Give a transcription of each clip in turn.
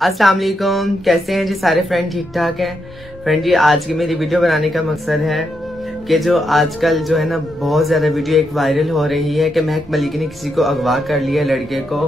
अस्सलाम वालेकुम कैसे हैं जी सारे फ्रेंड ठीक ठाक हैं? फ्रेंड जी, आज की मेरी वीडियो बनाने का मकसद है कि जो आजकल जो है ना बहुत ज़्यादा वीडियो एक वायरल हो रही है कि महक मलिक ने किसी को अगवा कर लिया लड़के को।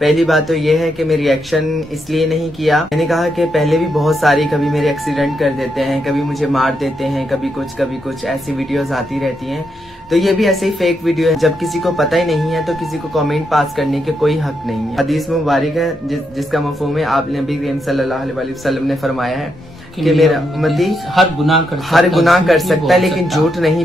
पहली बात तो ये है कि मैं रिएक्शन इसलिए नहीं किया। मैंने कहा कि पहले भी बहुत सारी कभी मेरे एक्सीडेंट कर देते हैं कभी मुझे मार देते हैं कभी कुछ कभी कुछ ऐसी वीडियोस आती रहती हैं। तो ये भी ऐसे ही फेक वीडियो है। जब किसी को पता ही नहीं है तो किसी को कमेंट पास करने के कोई हक नहीं है। हदीस मुबारक है जिस, जिसका मफहूम है आपने नबी सल्लल्लाहु अलैहि वसल्लम ने फरमाया है। कि मेरा उम्मती हर गुनाह कर हर गुनाह कर सकता है लेकिन झूठ नहीं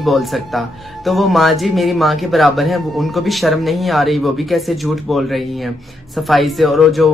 बोल सकता। तो वो माँ जी मेरी माँ के बराबर है उनको भी शर्म नहीं आ रही वो भी कैसे झूठ बोल रही हैं। सफ़ाई से और वो जो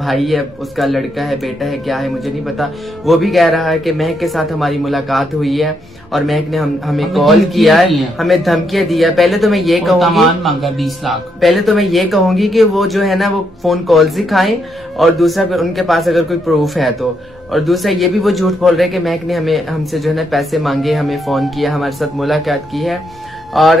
भाई है उसका लड़का है बेटा है क्या है मुझे नहीं पता। वो भी कह रहा है कि महक के साथ हमारी मुलाकात हुई है और महक ने हम हमें कॉल किया है हमें धमकियाँ दिया पहले तो मैं ये कहूँगी मांगा बीस लाख। पहले तो मैं ये कहूँगी कि वो जो है ना वो फ़ोन कॉल ही खाएँ और दूसरा उनके पास अगर कोई प्रूफ है तो। और दूसरा ये भी वो झूठ बोल रहे कि महक ने हमें, हमसे जो है ना पैसे मांगे, हमें फ़ोन किया, हमारे साथ मुलाकात की है। और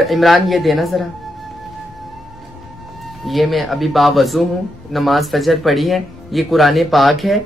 इमरान, ये देना जरा। ये मैं अभी बावजू हूँ, नमाज़ फजर पढ़ी है, ये कुरान पाक है,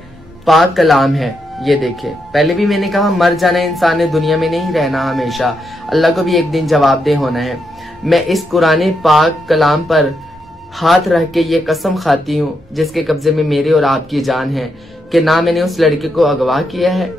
पाक कलाम है, ये देखे। पहले भी मैंने कहा, मर जाना इंसान ने दुनिया में नहीं रहना हमेशा। अल्लाह को भी एक दिन जवाबदेह होना है। मैं इस कुरान पाक कलाम पर हाथ रख के ये कसम खाती हूँ, जिसके कब्जे में मेरे और आपकी जान है, कि ना मैंने उस लड़के को अगवा किया है,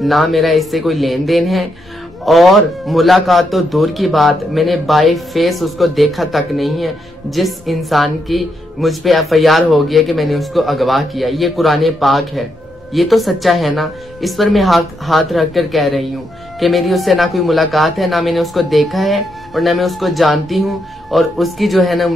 ना मेरा इससे कोई लेन देन है, और मुलाकात तो दूर की बात, मैंने बाय फेस उसको देखा तक नहीं है, जिस इंसान की मुझ पे एफआईआर हो गया कि मैंने उसको अगवा किया, ये कुरान पाक है। ये तो सच्चा है ना? इस पर मैं हाथ हाथ रख कर कह रही हूँ, कि मेरी उससे ना कोई मुलाकात है, ना मैंने उसको देखा है, और ना मैं उसको जानती हूँ, और उसकी जो है ना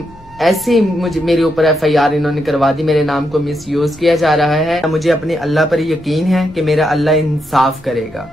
ऐसी मुझे, मेरे ऊपर एफ़ आई आर इन्होंने करवा दी, मेरे नाम को मिस यूज़ किया जा रहा है। मुझे अपने अल्लाह पर यकीन है कि मेरा अल्लाह इंसाफ करेगा।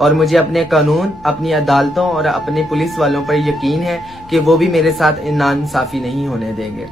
और मुझे अपने कानून, अपनी अदालतों और अपने पुलिस वालों पर यकीन है कि वो भी मेरे साथ इंसाफी नहीं होने देंगे।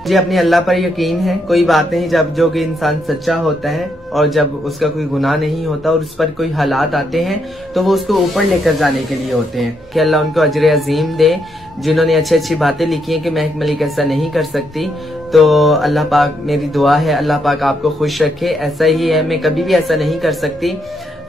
मुझे अपने अल्लाह पर यकीन है। कोई बात नहीं जब जो कि इंसान सच्चा होता है और जब उसका कोई गुनाह नहीं होता और उस पर कोई हालात आते हैं तो वो उसको ऊपर लेकर जाने के लिए होते हैं। कि अल्लाह उनको अजर अजीम दे जिन्होंने अच्छी अच्छी बातें लिखी हैं कि महक मलिक ऐसा नहीं कर सकती। तो अल्लाह पाक मेरी दुआ है अल्लाह पाक आपको खुश रखे। ऐसा ही है मैं कभी भी ऐसा नहीं कर सकती।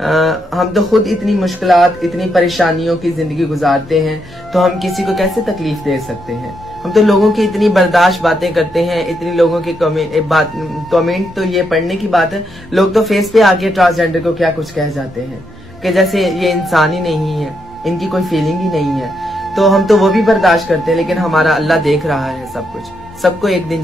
आ, हम तो खुद इतनी मुश्किल इतनी परेशानियों की ज़िंदगी गुजारते हैं तो हम किसी को कैसे तकलीफ़ दे सकते हैं? हम तो लोगों की इतनी बर्दाश्त बातें करते हैं, इतनी लोगों के कमेंट तो ये पढ़ने की बात है। लोग तो फेस पे आके ट्रांसजेंडर को क्या कुछ कह जाते हैं? कि जैसे ये इंसान ही नहीं है, इनकी कोई फीलिंग ही नहीं है। तो हम तो वो भी बर्दाश्त करते हैं, लेकिन हमारा अल्लाह देख रहा है सब कुछ। सबको एक दिन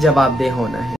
जवाब दे होना है।